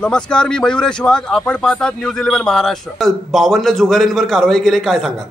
नमस्कार मी मयुरेश वाघ. आपण पाहतात न्यूज इलेव्हन महाराष्ट्र. बावन्न जुगाऱ्यांवर कारवाई केली काय सांगाल?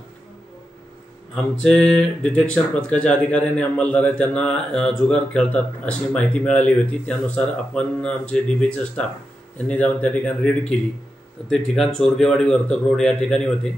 आमचे डिटेक्शन पथकाच्या अधिकाऱ्यांनी अंमलदार आहे त्यांना जुगार खेळतात अशी माहिती मिळाली होती. त्यानुसार आपण आमचे डीबीचे स्टाफ यांनी जाऊन त्या ठिकाणी रेड केली. तर ते ठिकाण चोरगेवाडी वर्तक रोड या ठिकाणी होते.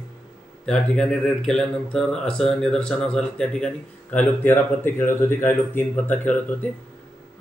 त्या ठिकाणी रेड केल्यानंतर असं निदर्शनास आलं त्या ठिकाणी. काही लोक तेरा पत्ते खेळत होते काही लोक तीन पत्ता खेळत होते.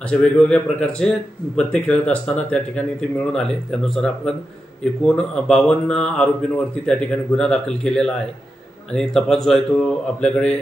असे वेगवेगळ्या प्रकारचे पत्ते खेळत असताना त्या ठिकाणी ते मिळून आले. त्यानुसार आपण एकूण बावन्न आरोपींवरती त्या ठिकाणी गुन्हा दाखल केलेला आहे. आणि तपास जो आहे तो आपल्याकडे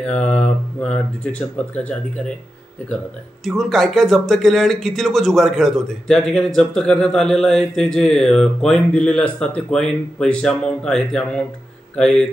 डिटेक्शन पथकाचे अधिकारी ते करत आहे तिकडून काय काय जप्त केले आणि किती लोक जुगार खेळत होते? त्या ठिकाणी जप्त करण्यात आलेलं आहे ते जे कॉईन दिलेले असतात ते कॉईन पैसे अमाऊंट आहे ते अमाऊंट काही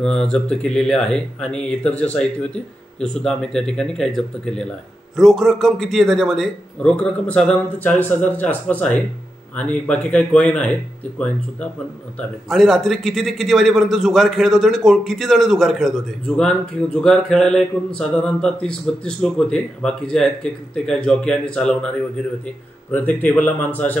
जप्त केलेले आहे. आणि इतर जे साहित्य होते ते सुद्धा आम्ही त्या ठिकाणी काही जप्त केलेलं आहे. रोख रक्कम किती आहे त्याच्यामध्ये? रोख रक्कम साधारणतः चाळीस हजाराच्या आसपास आहे आणि बाकी काही कॉईन आहेत ते कॉईन सुद्धा आपण ताब्यात. आणि रात्री किती ते किती वाजेपर्यंत जुगार खेळत होते आणि किती जण जुगार खेळत होते? जुगार जुगार खेळायला एकूण साधारणतः तीस बत्तीस लोक होते. बाकी जे आहेत ते- ते काही जॉकी आणि चालवणारे वगैरे होते. प्रत्येक टेबलला माणसं अशा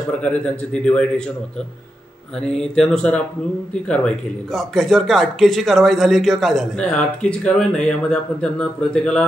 प्रकारे त्यांचे ते डिवायडेशन होतं. आणि त्यानुसार आपण ती कारवाई केली. त्याच्यावर काय अटकेची कारवाई झाली किंवा काय झालं नाही अटकेची कारवाई नाही. यामध्ये आपण त्यांना प्रत्येकाला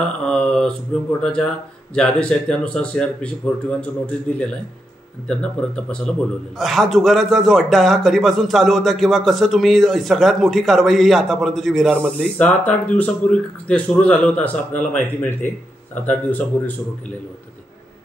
सुप्रीम कोर्टाच्या जे आदेश आहेत त्यानुसार सीआरपीसी फोर्टी वनचं नोटीस दिलेलं आहे. आणि त्यांना परत तपासाला बोलवलेलं आहे. हा जुगाराचा जो अड्डा आहे हा कधीपासून चालू होता किंवा कसं तुम्ही सगळ्यात मोठी कारवाई ही आतापर्यंतची विरार मधली सात आठ दिवसापूर्वी ते सुरू झालं होतं असं आपल्याला माहिती मिळते. सात आठ दिवसापूर्वी सुरू केलेलं होतं ते.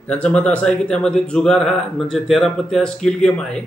त्यांचं मत असं आहे की त्यामध्ये जुगार हा म्हणजे तेरा पत्ते हा स्किल गेम आहे.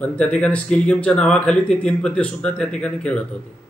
पण त्या ठिकाणी स्किल गेमच्या नावाखाली ते तीन पत्ते सुद्धा त्या ठिकाणी खेळत होते.